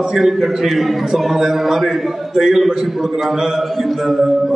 அரசியல் கட்சி சம்பிரதாயம் மாதிரி தையல் மிஷின் கொடுக்குறாங்க இந்த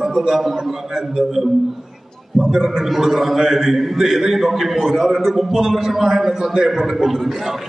ரத்த தானம் பண்றாங்க இந்த பத்திரங்கள் கொடுக்குறாங்க இது இந்த எதை நோக்கி போகிறார் என்று முப்பது வருஷமாக என்ன சந்தேகப்பட்டுக் கொண்டிருக்கிறார்.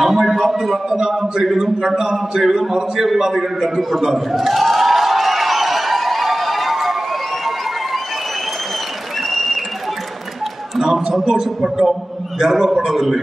நம்மை பார்த்து ரத்த தானம் செய்வதும் கண்டானம் செய்வதும் அரசியல்வாதிகள் கற்றுக்கொண்டார்கள். நாம் சந்தோஷப்பட்டோம் கர்வப்படவில்லை.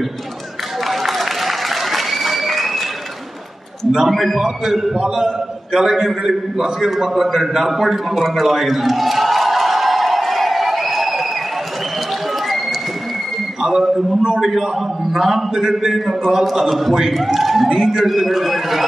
நம்மை பார்த்து பல கலைஞர்களின் ரசிகர் மன்றங்கள் நற்பணி மன்றங்கள் ஆயின அதற்கு முன்னோடியாக நான் திகழ்ந்தேன் என்றால் அது போய். நீங்கள் திகழ்ந்தீர்கள்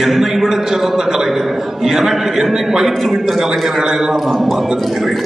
என்னை விட சிறந்த கலைஞர் எனக்கு என்னை பயிற்றுவித்த கலைஞர்களை எல்லாம் நான் பார்த்திருக்கிறேன்.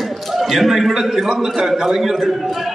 என்னை விட சிறந்த க- கலைஞர்கள்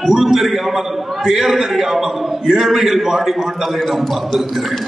உரு தெரியாமல் பேர் தெரியாமல் ஏழ்மையில் வாடி மாண்டதை நான் பார்த்திருக்கிறேன்.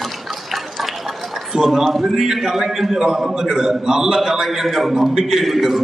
சோ நான் பெரிய கலைஞர் அகர்ந்து கிடையாது நல்ல கலைஞங்கிற நம்பிக்கை இருக்கிறது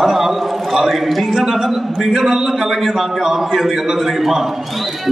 ஆனால் அதை மிக நல்ல மிக நல்ல கலைஞர் நாங்க ஆக்கியது என்ன தெரியுமா?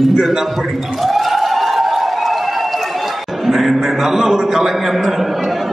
உங்கள் நற்பணி. என்னை நல்ல ஒரு கலைஞர்னு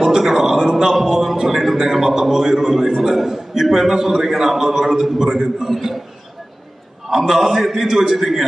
ஒத்துக்கணும். அது இருந்தா போதும்னு சொல்லிட்டு இருந்தேங்க பத்தொன்பது இருபது வயசுல. இப்ப என்ன சொல்றீங்க? நான் ஐம்பது வருடத்துக்கு பிறகு அந்த ஆசையை தீர்த்து வச்சுட்டீங்க.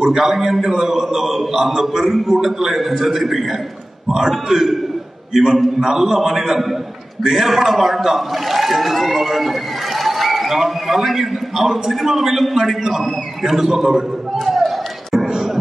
ஒரு கலைஞன்கிறத அந்த அந்த பெருங்கூட்டத்துல என்ன சேர்த்துக்கிட்டீங்க. அடுத்து இவன் நல்ல மனிதன் நேர்பட வாழ்ந்தான் என்று சொல்ல வேண்டும். நான் கலைஞன் அவர் சினிமாவிலும் நடித்தான் என்று சொல்ல வேண்டும்.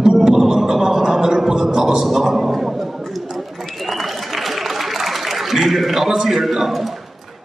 முப்பது வருடமாக நாம் இருப்பது தவசுதான் நீங்கள் தவசி தான்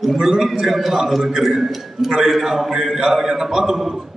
உங்களுடன் சேர்ந்து நான் இருக்கிறேன். உங்களை நான் யார் என்ன பார்த்து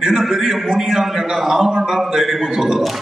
என்ன பெரிய முனியான்னு கேட்டா ஆமாண்டான் தைரியமும் சொல்லலாம்.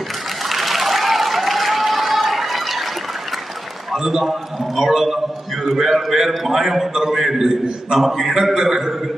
அதுதான் அவ்வளவுதான். இது வேற வேற மாயமந்திரமே இல்லை. நமக்கு இடத்தரகர்கள்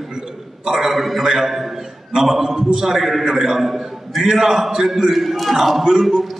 தரகர்கள் கிடையாது. நமக்கு பூசாரிகள் கிடையாது. நேராக சென்று நாம் விரும்பும்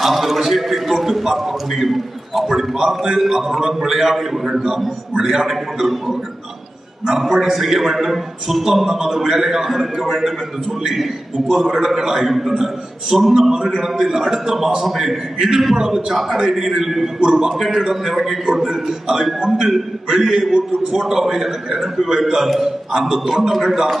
அந்த விஷயத்தை தொட்டு பார்க்க முடியும். அப்படி பார்த்து அதனுடன் விளையாடியவர்கள் தான் விளையாடிக் கொண்டிருப்பவர்கள் தான் நற்பணி செய்ய வேண்டும் சுத்தம் நமது வேலையாக இருக்க வேண்டும் என்று சொல்லி முப்பது வருடங்கள் ஆகிவிட்டன. சொன்ன மறுகணத்தில் அடுத்த மாசமே இடுப்பளவு சாக்கடை நீரில் ஒரு பக்கெட்டிடம் இறங்கிக் கொண்டு அதை கொண்டு வெளியே ஊற்று போட்டோவை எனக்கு அனுப்பி வைத்தார். அந்த தொண்டர்கள் தான்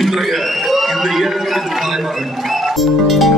இன்றைய இந்த இயக்கத்தின் தலைவர்கள்.